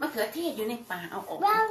มะเขือเทศอยู่ในป่าเอาออกบ้าน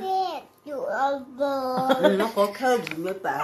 เทศอยู่อัลเบอร์ nó có thơm với bà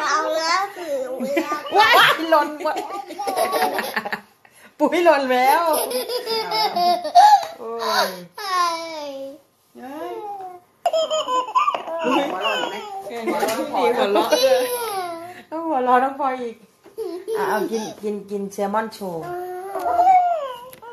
ตอนแล้วคือเวลาว้ายหล่นหมดปุ๋ยหล่นแล้วโอ้ยไอ้ Có lần đấy มีหัวเราะด้วยต้องหัวเราะต้องพลอยอีกอะเอากินกินกินแซลมอนโชว์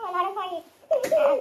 เราได้พออีกกินกิน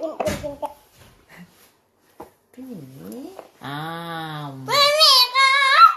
กิน พี่หมีอ้าวไม่มีครับ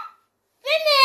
ไม่มี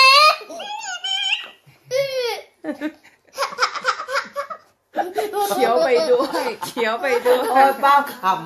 เขียวไปด้วยเขียวไปด้วยโอ้ยป้าขำ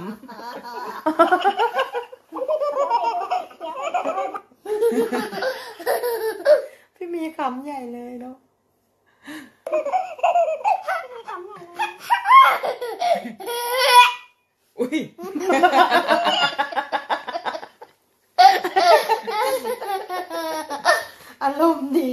พี่มีขำใหญ่เลยเนาะอุ้ย อารมณ์ดี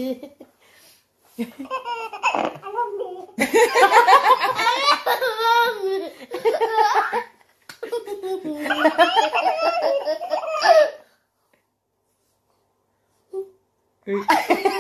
ขำพี่หมีอะ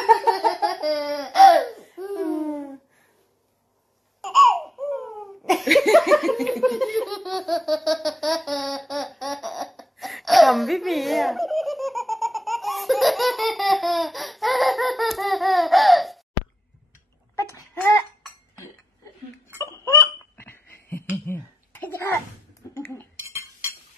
ไป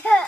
เถอะ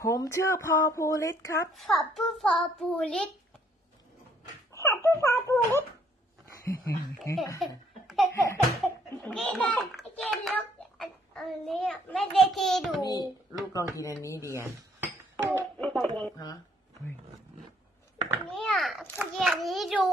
ผมชื่อพอภูริศครับ ขอบผู้พอปูลิศขอบผู้พอปูลิศนี่นะกินลูกอันนี้ไม่ได้ทีดู นี่ลูกลองกินอันนี้ดีอะฮะเนี่ยเขาเขียนให้ดู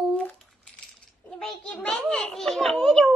นี่ไปกินไม่ได้ทีดู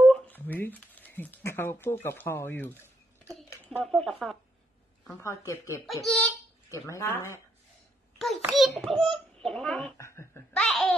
เขาพูดกับพออยู่น้องพ่อเก็บเก็บไปเก็บกินเก็บมาให้คุณแม่ไปกินไปเอ๋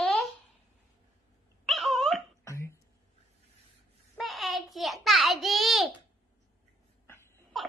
ไปเอ๋เสียตายดี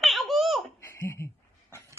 ตาย ดี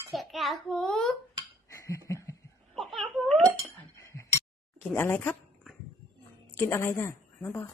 เสียกระหูกินอะไรครับ กินอะไรน่ะน้องพอ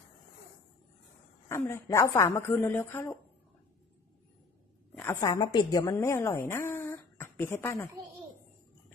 ห้ามเลย แล้วเอาฝามาคืนเร็วๆเข้าลูกเอาฝามาปิดเดี๋ยวมันไม่อร่อยนะอะปิดให้ป้าหน่อย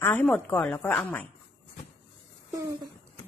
เอาให้หมดก่อนแล้วก็เอาใหม่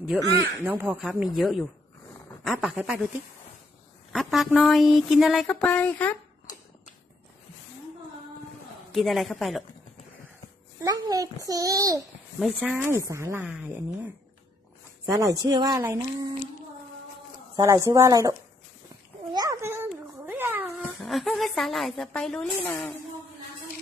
เยอะมีน้องพอครับมีเยอะอยู่อ้าปากให้ป้าดูติอ้าปากหน่อย กินอะไรเข้าไปครับ กินอะไรเข้าไปหรอไม่เห็นทีไม่ใช่สาหร่ายอันเนี้ยสาหร่ายชื่อว่าอะไรนะ สาหร่ายชื่อว่าอะไรลูกอยากไปดูอยากสาหร่ายสไปรูลี่นะ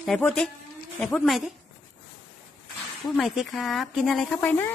ไหนพูดดิไหนพูดใหม่ดิพูดใหม่สิครับ กินอะไรเข้าไปนะ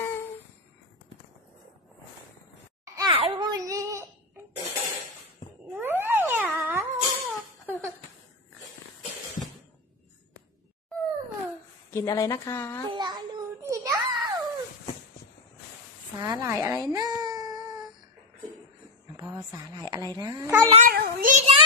อะดูดิไม่อยาก กินอะไรนะคะอยากดูดินะสาหร่ายอะไรนะน้องพ่อสาหร่ายอะไรนะเขาอยากดูดินะ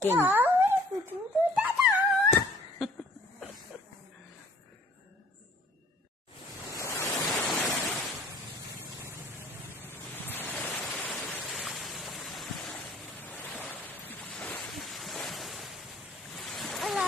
เก่งเอ้ยดูดูดูตาตา อะไร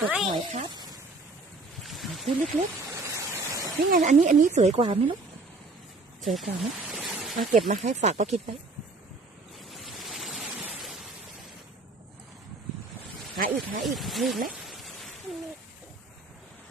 ตกหอยครับตัวเล็กๆนี่ไงอันนี้อันนี้สวยกว่าไหมลูกสวยกว่าไหมมาเก็บมาให้ฝากป้าคิดไว้หาอีกหาอีกมีอีกไหม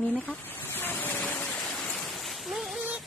มีไหมครับไม่อีก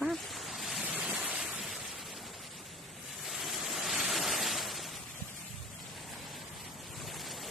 มา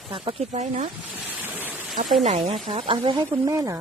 ฝากป้าคิดไว้นะ เอาไปไหนอะครับ เอาไปให้คุณแม่เหรอ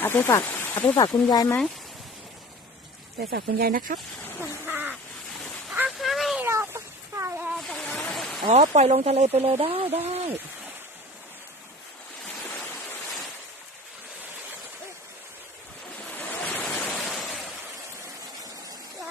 เอาไปฝาก เอาไปฝากคุณยายไหมไปฝากคุณยายนะครับค่ะอะให้เราทะเลไปเลยอ๋อ ปล่อยลงทะเลไปเลยได้ได้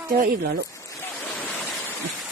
เจออีกเหรอลูก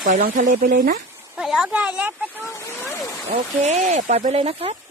ปล่อยลงทะเลไปเลยนะเปิดแล้วกันแล้วประตูนู้นโอเค ปล่อยไปเลยนะครับปุ๊บ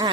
อ่า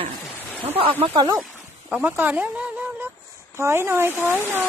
น้องพอออกมาก่อนลูก ออกมาก่อนเร็วเร็วเร็วเร็วถอยหน่อย ถอยหน่อ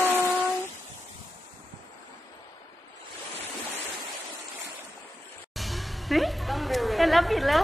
ยเฮ้ยเห็นแล้วปิดแล้ว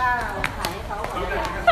ป้าถ่ายให้เขาก่อน